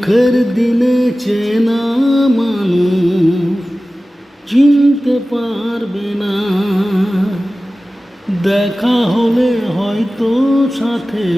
দুঃখের দিনে চেনা মানুষ চিনতে পারবে না। দেখা হলে হয়তো সাথে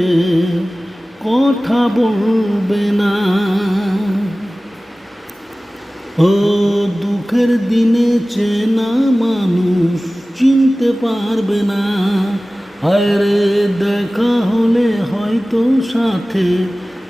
কথা বলবে না। ও দুঃখের দিনে চেনা মানুষ চিনতে পারবে না। আরে দেখা হলে হয়তো সাথে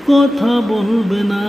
কথা বলবে না।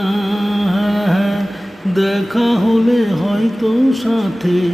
দেখা হলে হয়তো সাথে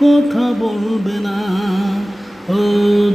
কথা বলবে না। ও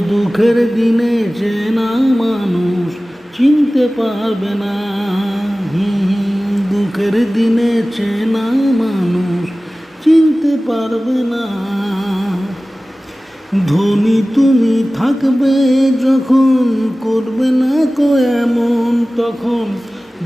দুঃখের দিনে চেনা মানুষ চিনতে পারবে না। দুঃখের দিনে চেনা মানুষ চিনতে পারবে না। ধনী তুমি থাকবে যখন, করবে না কো এমন, তখন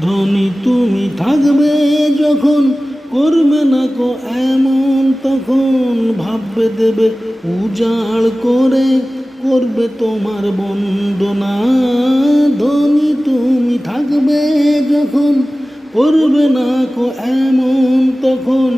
ধনী তুমি থাকবে যখন করবে না কো এমন, তখন ভাববে, দেবে, উজাড় করে করবে তোমার বন্দনা। ধনী তুমি থাকবে যখন করবে না কো এমন, তখন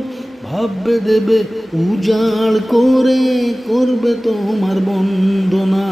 ভাববে, দেবে, উজাড় করে করবে তোমার বন্দনা।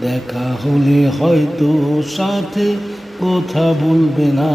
দেখা হলে হয়তো সাথে কথা বলবে না।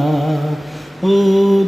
ও,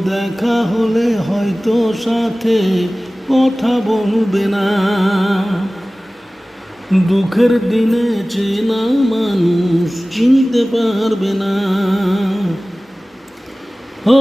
দেখা হলে হয়তো সাথে কথা বলবে না। দুঃখের দিনে চেনা মানুষ চিনতে পারবে না। ও,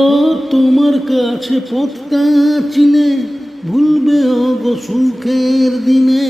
তোমার কাছে পথটা চিনে ভুলবে গো সুখের দিনে।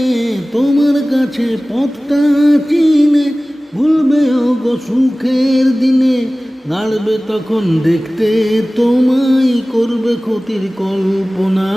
তোমার কাছে পথটা চিনে ভুলবে গো সুখের দিনে দাঁড়বে তখন দেখতে, তোমায় করবে ক্ষতির কল্পনা।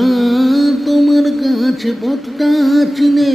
তোমার কাছে পথটা চিনে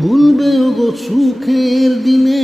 ভুলবে গো সুখের দিনে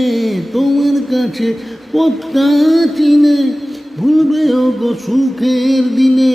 তোমার কাছে পথটা চিনে। ভুলবে গো সুখের দিনে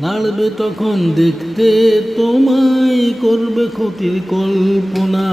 দাঁড়বে তখন দেখতে, তোমায় করবে ক্ষতির কল্পনা।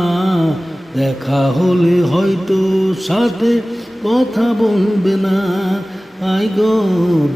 দেখা হলে হয়তো সাথে কথা বলবে না। আই গো,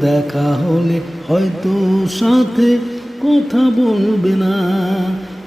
দেখা হলে হয়তো সাথে কথা বলবে না।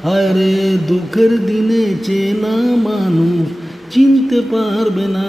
আরে দুঃখের দিনে চেনা মানুষ চিনতে পারবে না।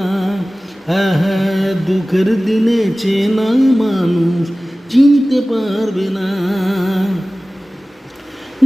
হ্যাঁ হ্যাঁ দুঃখের দিনে চেনা মানুষ চিনতে পারবে না।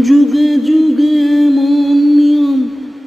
যুগে যুগে নিয়ম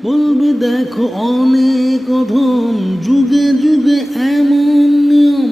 বলবে দেখো অনেক অধম, যুগে যুগে এমন নিয়ম।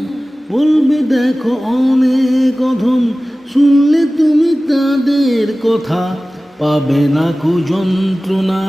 বলবে দেখো অনেক অধম, শুনলে তুমি তাদের কথা। পাবে না কো যন্ত্রণা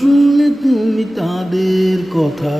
শুনলে তুমি তাদের কথা।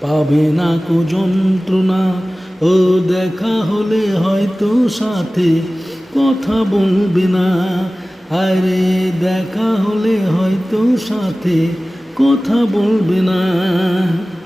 পাবে না কো যন্ত্রণা ও দেখা হলে হয়তো সাথে কথা বলবে না। আরে দেখা হলে হয়তো সাথে কথা বলবে না।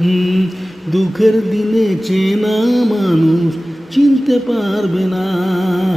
হুম, দুঃখের দিনে চেনা মানুষ চিনতে পারবে না।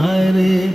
হায়রে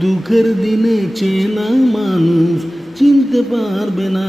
দুঃখের দিনে চেনা মানুষ চিনতে পারবে না।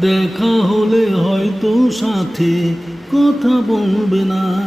দেখা হলে হয়তো সাথে কথা বলবে না।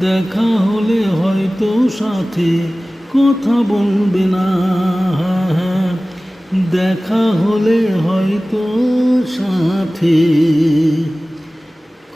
দেখা হলে হয়তো সাথে কথা বলবে না। দেখা হলে হয়তো সাথে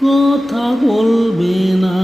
কথা বলবে না